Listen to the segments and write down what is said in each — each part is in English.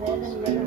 Red and yellow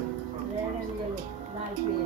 red and yellow लाल पीले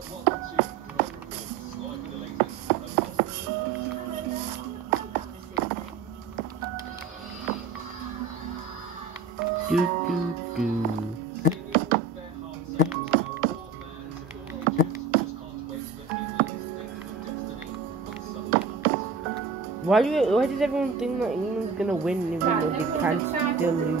Why do why does everyone think that England's gonna win even though they can't still lose?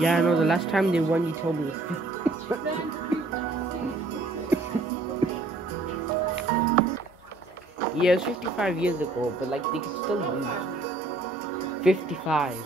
Yeah, I know. The last time they won, you told me. yeah, it was 55 years ago, but like they could still lose. 55.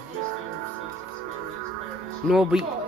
No, but.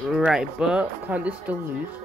Right, but can they still lose?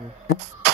Mm-hmm.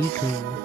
Where's the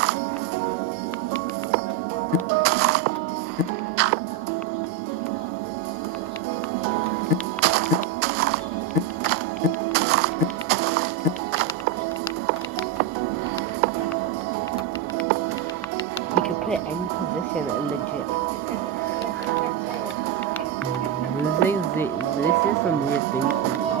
Some weird things.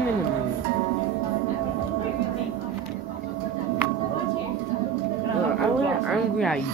I wasn't in the mood. Uh, I wasn't angry at you.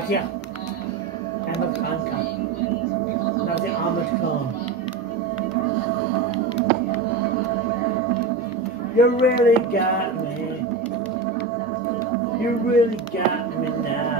Nadia. Emma Kanka. Nadia Khan. You really got me. You really got me now.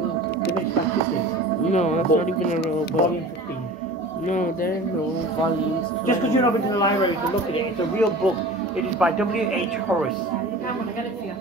No, that's not even a real book. Volume 15. No, there are no volumes. Just because you're not been to the library to look at it, it's a real book. It is by W.H. Horace. I'm gonna get it for you.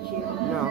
No.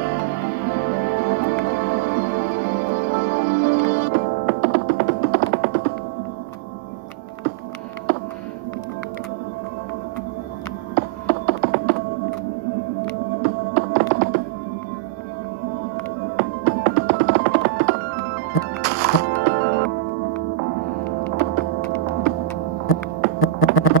Thank